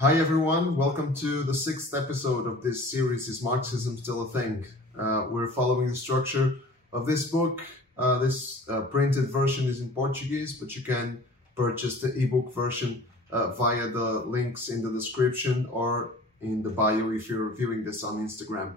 Hi everyone, welcome to the sixth episode of this series Is Marxism Still a Thing? Uh, we're following the structure of this book. Uh, this uh, printed version is in Portuguese, but you can purchase the ebook version uh, via the links in the description or in the bio if you're viewing this on Instagram.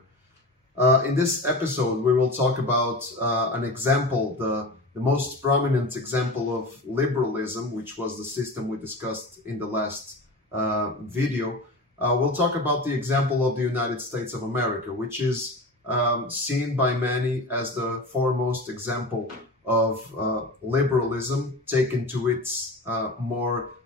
Uh, in this episode, we will talk about uh, an example, the, the most prominent example of liberalism, which was the system we discussed in the last uh, video, uh, we'll talk about the example of the United States of America, which is um, seen by many as the foremost example of uh, liberalism taken to its uh, more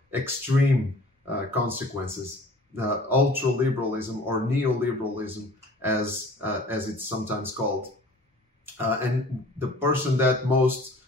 extreme uh, consequences. ultra liberalism or neoliberalism, as, as it's sometimes called. and the person that most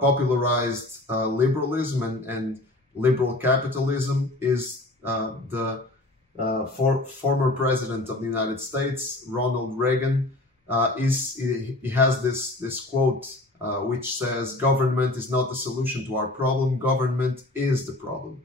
popularized liberalism and, and liberal capitalism is uh, the uh, for, former president of the United States, Ronald Reagan. Uh, is he, he, has this this quote uh, which says, "Government is not the solution to our problem. Government is the problem."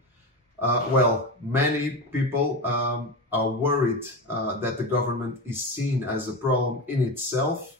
Uh, well, many people um, are worried uh, that the government is seen as a problem in itself,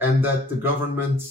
and that the government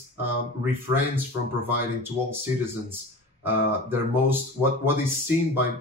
refrains from providing to all citizens uh, their most what what is seen by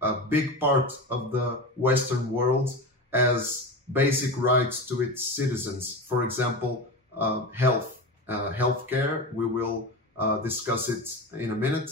a big part of the Western world as basic rights to its citizens. For example, uh, health, uh, healthcare. We will uh, discuss it in a minute.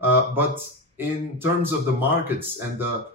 Uh, but in terms of the markets and the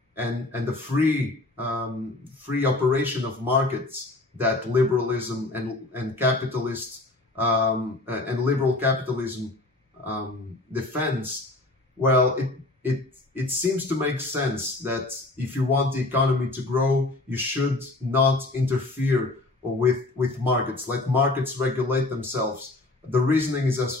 and and the free um, free operation of markets that liberalism and and capitalist um, and liberal capitalism um, defense, well, it, it, it seems to make sense that if you want the economy to grow, you should not interfere with, with markets. Let markets regulate themselves. The reasoning is as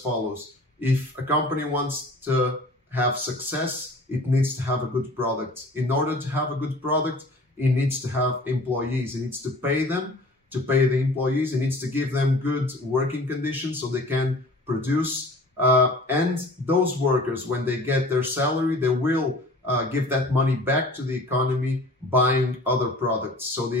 follows. If a company wants to have success, it needs to have a good product. In order to have a good product, it needs to have employees. It needs to pay them to pay the employees. It needs to give them good working conditions so they can produce uh, and those workers, when they get their salary, they will uh, give that money back to the economy buying other products. So the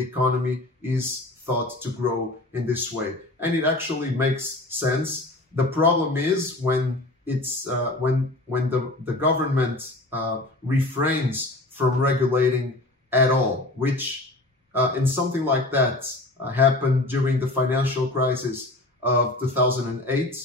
economy is thought to grow in this way. And it actually makes sense. The problem is when it's uh, when when the, the government uh, refrains from regulating at all, which uh, in something like that uh, happened during the financial crisis of 2008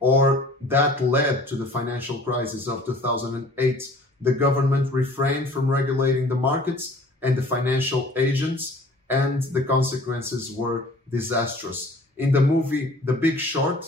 or that led to the financial crisis of 2008. The government refrained from regulating the markets and the financial agents, and the consequences were disastrous. In the movie The Big Short,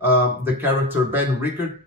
uh, the character Ben Rickert,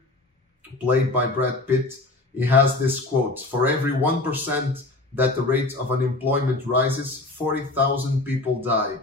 played by Brad Pitt, he has this quote For every 1% that the rate of unemployment rises, 40,000 people die.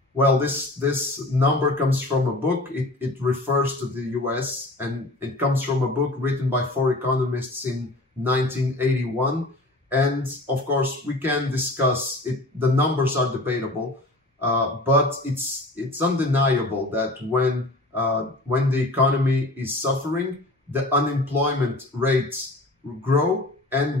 Well, this this number comes from a book. It, it refers to the U.S. and it comes from a book written by four economists in 1981. And of course, we can discuss it. The numbers are debatable, uh, but it's it's undeniable that when uh, when the economy is suffering, the unemployment rates grow, and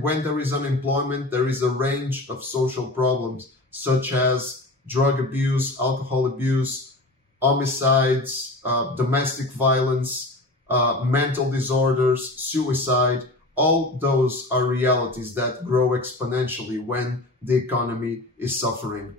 when there is unemployment, there is a range of social problems such as drug abuse, alcohol abuse, homicides, uh, domestic violence, uh, mental disorders, suicide. All those are realities that grow exponentially when the economy is suffering.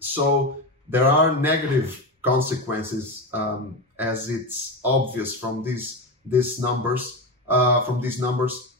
So there are negative consequences, um, as it's obvious from these these numbers. Uh, from these numbers,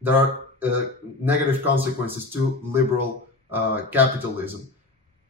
there are uh, negative consequences to liberal uh, capitalism.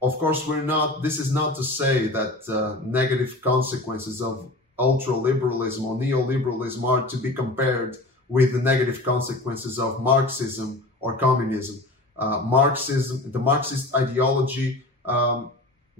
Of course, we're not, this is not to say that uh, negative consequences of ultra liberalism or neoliberalism are to be compared with the negative consequences of Marxism or communism. Uh, Marxism, the Marxist ideology um,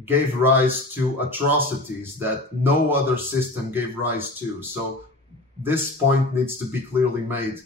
gave rise to atrocities that no other system gave rise to. So this point needs to be clearly made.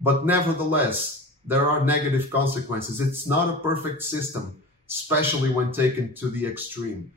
But nevertheless, there are negative consequences. It's not a perfect system especially when taken to the extreme.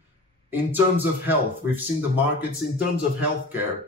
In terms of health, we've seen the markets in terms of healthcare.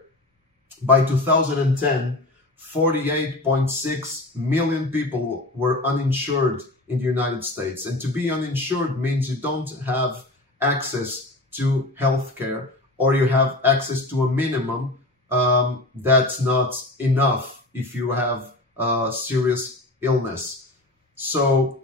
By 2010, 48.6 million people were uninsured in the United States. And to be uninsured means you don't have access to health care or you have access to a minimum um, that's not enough if you have a serious illness. So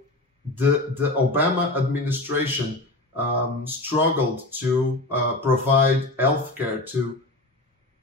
the, the Obama administration um, struggled to uh, provide health care to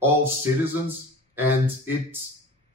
all citizens and it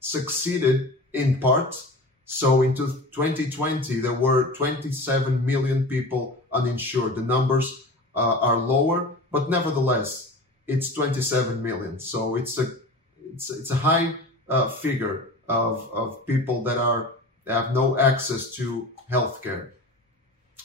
succeeded in part. So in 2020, there were 27 million people uninsured. The numbers uh, are lower, but nevertheless, it's 27 million. So it's a it's, it's a high uh, figure of, of people that are have no access to healthcare,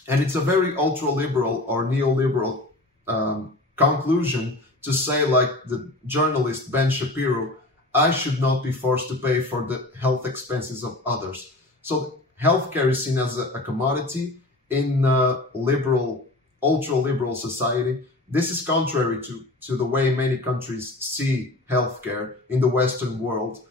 and it's a very ultra liberal or neoliberal um, conclusion to say, like the journalist Ben Shapiro, I should not be forced to pay for the health expenses of others. So healthcare is seen as a, commodity in a liberal, ultra liberal society. This is contrary to, to the way many countries see healthcare in the Western world.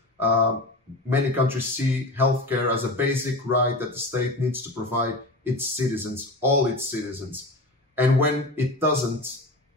Uh, many countries see healthcare as a basic right that the state needs to provide its citizens, all its citizens. And when it doesn't,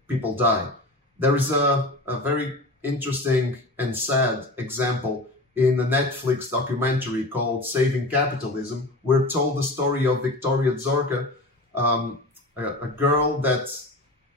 people die. There is a, a very interesting and sad example in a Netflix documentary called Saving Capitalism. We're told the story of Victoria Zorka, um, a, a, girl that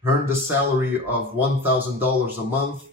earned a salary of $1,000 a month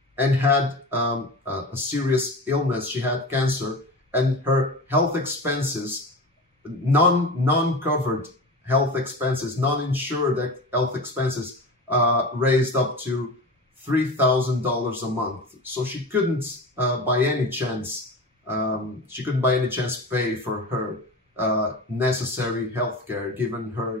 and had um, a, a serious illness. She had cancer, and her health expenses, non non covered health expenses, non insured health expenses, uh, raised up to $3,000 a month. So she couldn't, uh, by any chance, um, she couldn't by any chance pay for her uh, necessary health care given her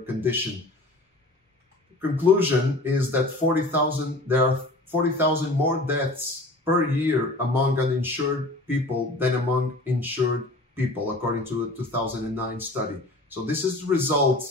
condition. Conclusion is that 40,000, there are 40,000 more deaths per year among uninsured people than among insured people, according to a 2009 study. So this is the result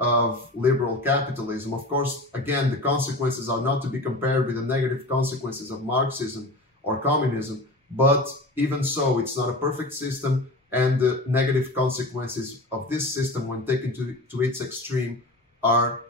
of liberal capitalism. Of course, again, the consequences are not to be compared with the negative consequences of Marxism or communism, but even so, it's not a perfect system, and the negative consequences of this system, when taken to, to its extreme, are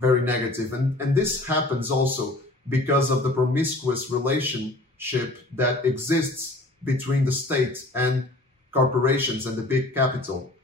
very negative. And, and this happens also because of the promiscuous relationship that exists between the state and corporations and the big capital.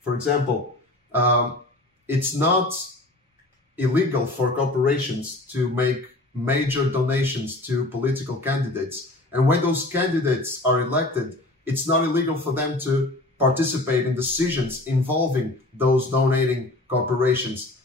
For example, um, it's not illegal for corporations to make major donations to political candidates. And when those candidates are elected, it's not illegal for them to participate in decisions involving those donating corporations.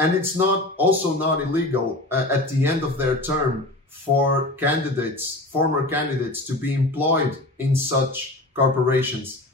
And it's not also not illegal uh, at the end of their term for candidates, former candidates, to be employed in such corporations.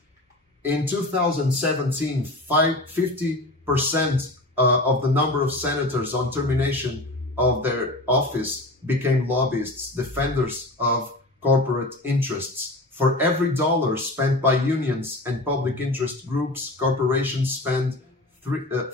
In 2017, 50 percent uh, of the number of senators on termination of their office became lobbyists, defenders of corporate interests. For every dollar spent by unions and public interest groups, corporations spend three, uh,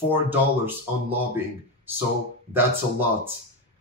$34 on lobbying. So that's a lot.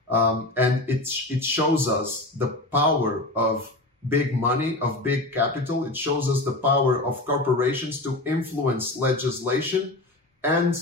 Um, and it, it shows us the power of big money, of big capital. It shows us the power of corporations to influence legislation and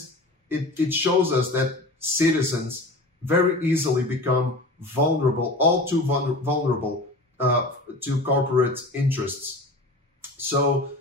it, it shows us that citizens very easily become vulnerable, all too vulnerable uh, to corporate interests. So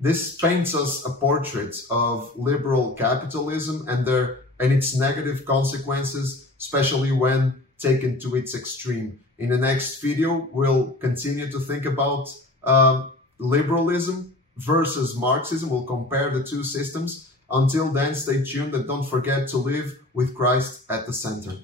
this paints us a portrait of liberal capitalism and their and its negative consequences, especially when taken to its extreme. In the next video, we'll continue to think about uh, liberalism versus Marxism. We'll compare the two systems until then, stay tuned and don't forget to live with Christ at the center.